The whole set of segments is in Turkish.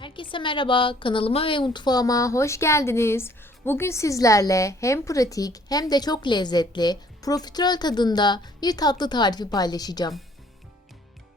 Herkese merhaba, kanalıma ve mutfağıma hoş geldiniz. Bugün sizlerle hem pratik hem de çok lezzetli, profiterol tadında bir tatlı tarifi paylaşacağım.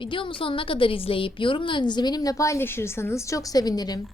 Videomu sonuna kadar izleyip yorumlarınızı benimle paylaşırsanız çok sevinirim.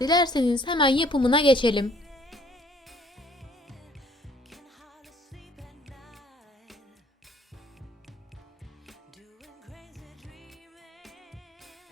Dilerseniz hemen yapımına geçelim.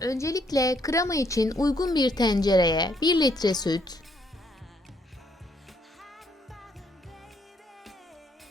Öncelikle krema için uygun bir tencereye 1 litre süt,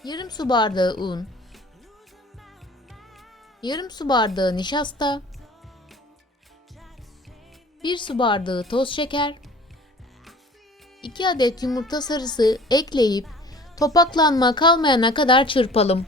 yarım su bardağı un, yarım su bardağı nişasta, 1 su bardağı toz şeker, 2 adet yumurta sarısı ekleyip topaklanma kalmayana kadar çırpalım.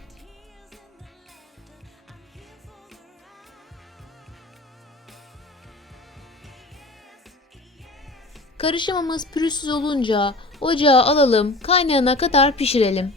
Karışımımız pürüzsüz olunca ocağa alalım, kaynayana kadar pişirelim.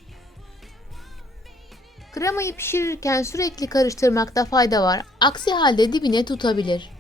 Kremayı pişirirken sürekli karıştırmakta fayda var. Aksi halde dibine tutabilir.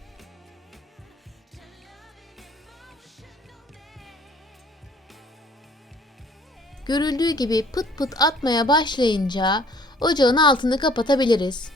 Görüldüğü gibi pıt pıt atmaya başlayınca ocağın altını kapatabiliriz.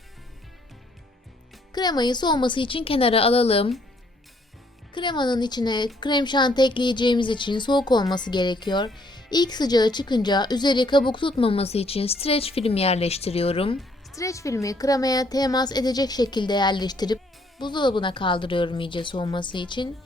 Kremayı soğuması için kenara alalım. Kremanın içine krem şanti ekleyeceğimiz için soğuk olması gerekiyor. İlk sıcağı çıkınca üzeri kabuk tutmaması için streç film yerleştiriyorum. Streç filmi kremaya temas edecek şekilde yerleştirip buzdolabına kaldırıyorum iyice soğuması için.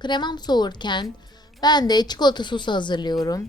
Kremam soğurken ben de çikolata sosu hazırlıyorum.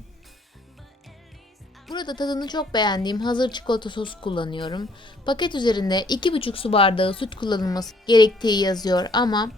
Burada tadını çok beğendiğim hazır çikolata sos kullanıyorum. Paket üzerinde 2,5 su bardağı süt kullanılması gerektiği yazıyor ama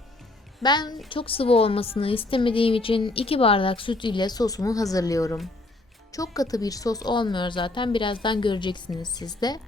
ben çok sıvı olmasını istemediğim için 2 bardak süt ile sosumu hazırlıyorum. Çok katı bir sos olmuyor zaten birazdan göreceksiniz siz de.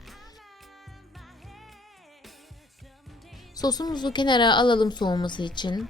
Sosumuzu kenara alalım soğuması için.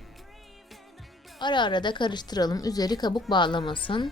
Ara ara da karıştıralım üzeri kabuk bağlamasın.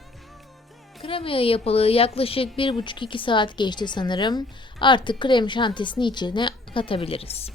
Kremaya yapalı yaklaşık 1,5-2 saat geçti sanırım. Artık krem şantisini içine katabiliriz.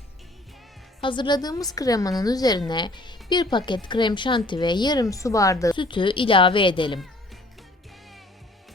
Hazırladığımız kremanın üzerine bir paket krem şanti ve yarım su bardağı sütü ilave edelim.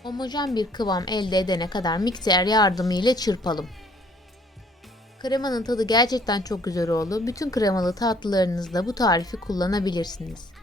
Homojen bir kıvam elde edene kadar mikser yardımıyla çırpalım. Kremanın tadı gerçekten çok güzel oldu. Bütün kremalı tatlılarınızda bu tarifi kullanabilirsiniz.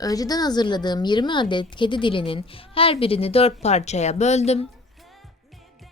Önceden hazırladığım 20 adet kedi dilinin her birini 4 parçaya böldüm.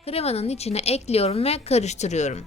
Kremanın içine ekliyorum ve karıştırıyorum.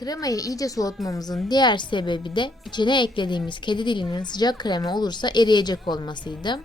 Kremayı iyice soğutmamızın diğer sebebi de içine eklediğimiz kedi dilinin sıcak krema olursa eriyecek olmasıydı.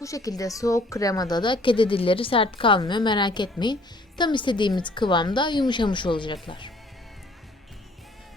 Bu şekilde soğuk kremada da kedi dilleri sert kalmıyor merak etmeyin. Tam istediğimiz kıvamda yumuşamış olacaklar.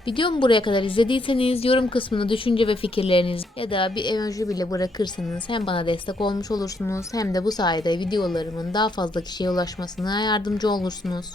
Videomu buraya kadar izlediyseniz yorum kısmına düşünce ve fikirleriniz ya da bir emoji bile bırakırsanız hem bana destek olmuş olursunuz hem de bu sayede videolarımın daha fazla kişiye ulaşmasına yardımcı olursunuz.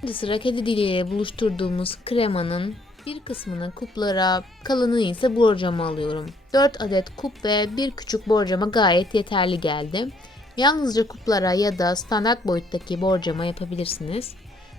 Şimdi sıra kedi diliyle buluşturduğumuz kremanın bir kısmını kuplara, kalanını ise borcama alıyorum. 4 adet kup ve bir küçük borcama gayet yeterli geldi. Yalnızca kuplara ya da standart boyuttaki borcama yapabilirsiniz.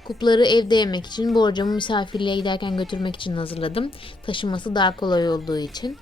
Kupları evde yemek için, borcamı misafirliğe giderken götürmek için hazırladım. Taşıması daha kolay olduğu için.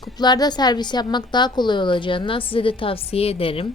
Kuplarda servis yapmak daha kolay olacağından size de tavsiye ederim.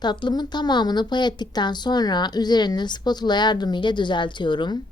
Tatlımın tamamını pay ettikten sonra üzerine spatula yardımıyla düzeltiyorum.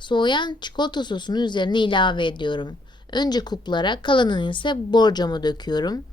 Soğuyan çikolata sosunu üzerine ilave ediyorum. Önce kuplara, kalanını ise borcama döküyorum.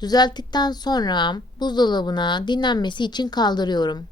Düzelttikten sonra buzdolabına dinlenmesi için kaldırıyorum.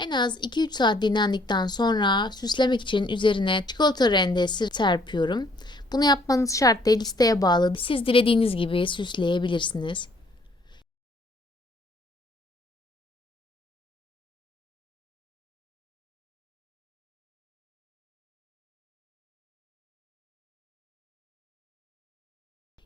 En az 2-3 saat dinlendikten sonra süslemek için üzerine çikolata rendesi serpiyorum. Bunu yapmanız şart değil listeye bağlı. Siz dilediğiniz gibi süsleyebilirsiniz.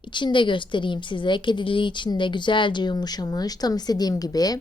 İçinde göstereyim size. Kediliği içinde güzelce yumuşamış. Tam istediğim gibi.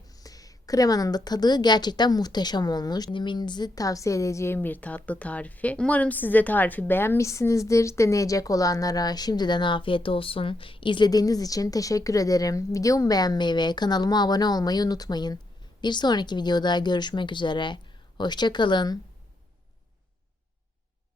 Kremanın da tadı gerçekten muhteşem olmuş. Denemenizi tavsiye edeceğim bir tatlı tarifi. Umarım siz de tarifi beğenmişsinizdir. Deneyecek olanlara şimdiden afiyet olsun. İzlediğiniz için teşekkür ederim. Videomu beğenmeyi ve kanalıma abone olmayı unutmayın. Bir sonraki videoda görüşmek üzere. Hoşçakalın.